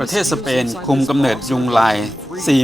ประเทศสเปนคุมกำเนิดยุงลาย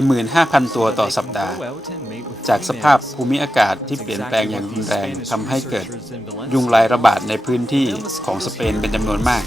45,000 ตัวต่อสัปดาห์ จากสภาพภูมิอากาศที่เปลี่ยนแปลงอย่างรุนแรงทำให้เกิดยุงลายระบาดในพื้นที่ของสเปนเป็นจำนวนมาก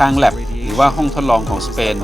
ทางแลบหรือว่าห้องทดลองของสเปน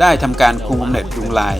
ได้ทำการคุมกำเนิดยุงลาย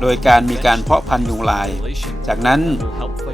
โดยการมีการเพาะพันธุ์ยุงลาย จากนั้น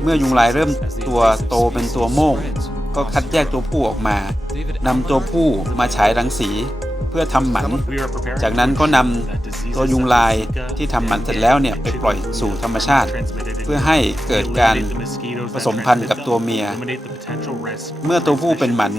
เมื่อยุงลายเริ่มตัวโตเป็นตัวโม่งก็คัดแยกตัวผู้ออกมา นำตัวผู้มาฉายรังสี เพื่อทำหมัน จากนั้นก็นำตัวยุงลายที่ทำหมันเสร็จแล้วเนี่ยไปปล่อยสู่ธรรมชาติ เพื่อให้เกิดการผสมพันธุ์กับตัวเมีย เมื่อตัวผู้เป็นหมัน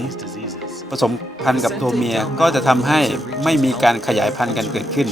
ผสมพันธุ์กับตัวเมียก็จะทำให้ไม่มีการขยายพันธุ์กันเกิดขึ้น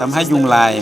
ทำให้ยุงลาย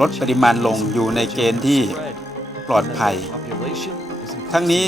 ลดปริมาณลงอยู่ในเกณฑ์ที่ปลอดภัย ทั้งนี้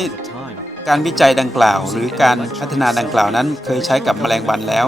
การวิจัยดังกล่าว หรือการพัฒนาดังกล่าวนั้นเคยใช้กับแมลงวันแล้ว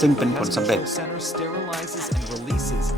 ซึ่งเป็นผลสำเร็จ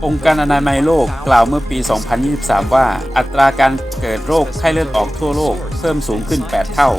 องค์การอนามัยโลกกล่าวเมื่อปี 2023 ว่า อัตราการเกิดโรคไข้เลือดออกทั่วโลกเพิ่มสูงขึ้น 8 เท่า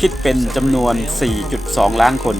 คิดเป็นจำนวน 4.2 ล้านคน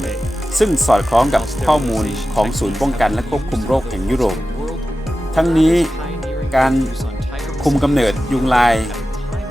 ซึ่งสอดคล้องกับข้อมูลของศูนย์ป้องกันและควบคุมโรคแห่งยุโรป ทั้งนี้การคุมกำเนิดยุงลาย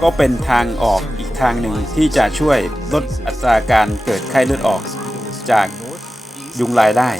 ก็เป็นทางออกอีกทางหนึ่งที่จะช่วยลดอัตราการเกิดไข้เลือดออกจากยุงลายได้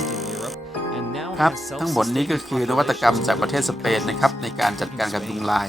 ครับ ทั้งหมดนี้ก็คือนวัตกรรมจากประเทศสเปนนะครับในการจัดการกับยุงลาย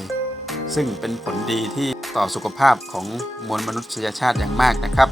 ซึ่งเป็นผลดีที่ต่อสุขภาพของมวลมนุษยชาติอย่างมากนะครับ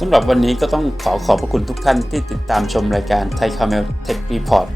สำหรับวันนี้ก็ต้องขอขอบพระคุณทุกท่านที่ติดตามชมรายการไทยคาเมลเทครีพอร์ต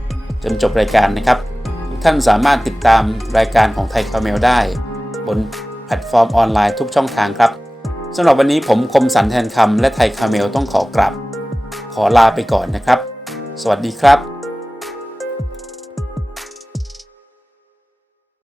จนจบรายการนะครับ ทุกท่านสามารถติดตามรายการของไทยคาเมลได้ บนแพลตฟอร์มออนไลน์ทุกช่องทางครับสำหรับวันนี้ผมคมสันแทนคำและไทยคาเมลต้องขอกลับ ขอลาไปก่อนนะครับ สวัสดีครับ